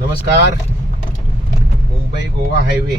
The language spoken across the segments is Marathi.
नमस्कार. मुंबई गोवा हायवे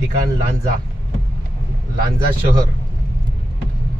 ठिकाण लांजा लांजा शहर.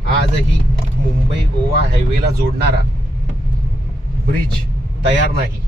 आजही मुंबई गोवा हायवेला जोडणारा ब्रिज तयार नाही.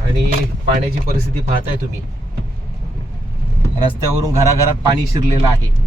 आणि पाण्याची परिस्थिती पाहताय तुम्ही. रस्त्यावरून घराघरात पाणी शिरलेलं आहे.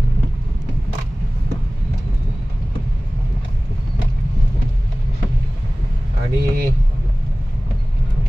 आणि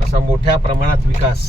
असा मोठ्या प्रमाणात विकास.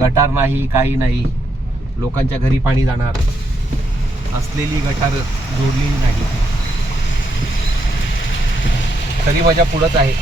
गटार नाही काही नाही. लोकांच्या घरी पाणी जाणार. असलेली गटार जोडलेली नाही. तरी माझ्या पुढंच आहे.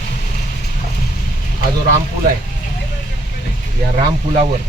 हा जो रामपूल आहे या रामपुलावर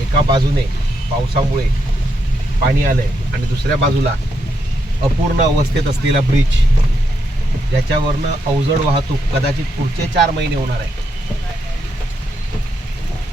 एका बाजूने पावसामुळे पाणी आलंय आणि दुसऱ्या बाजूला अपूर्ण अवस्थेत असलेला ब्रिज. ज्याच्यावरनं अवजड वाहतूक कदाचित पुढचे चार महिने होणार आहे.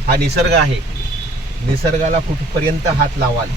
हा निसर्ग आहे. निसर्गाला कुठपर्यंत हात लावाल?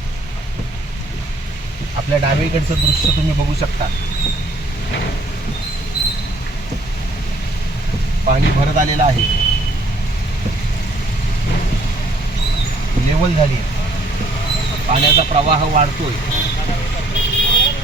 आपल्या डावीकडचं दृश्य तुम्ही बघू शकता. पाणी भरत आलेलं आहे. लेवल झाली. पाण्याचा प्रवाह वाढतोय.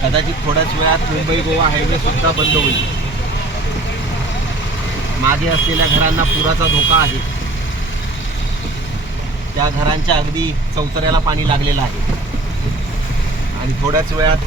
कदाचित थोड्याच वेळात मुंबई गोवा हायवे सुद्धा बंद होईल. मागे असलेल्या घरांना पुराचा धोका आहे. त्या घरांच्या अगदी चौतऱ्याला पाणी लागलेलं आहे. आणि थोड्याच वेळात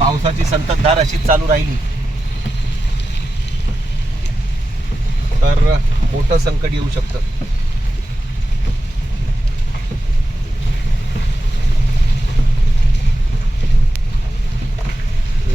पावसाची संततधार अशीच चालू राहिली. तर मोठं संकट येऊ शकतं.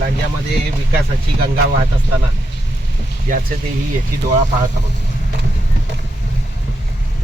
लांजामध्ये विकासाची गंगा वाहत असताना याचे तेही याची डोळा पाहत आहोत.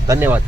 धन्यवाद.